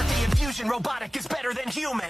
Earthy infusion, robotic is better than human.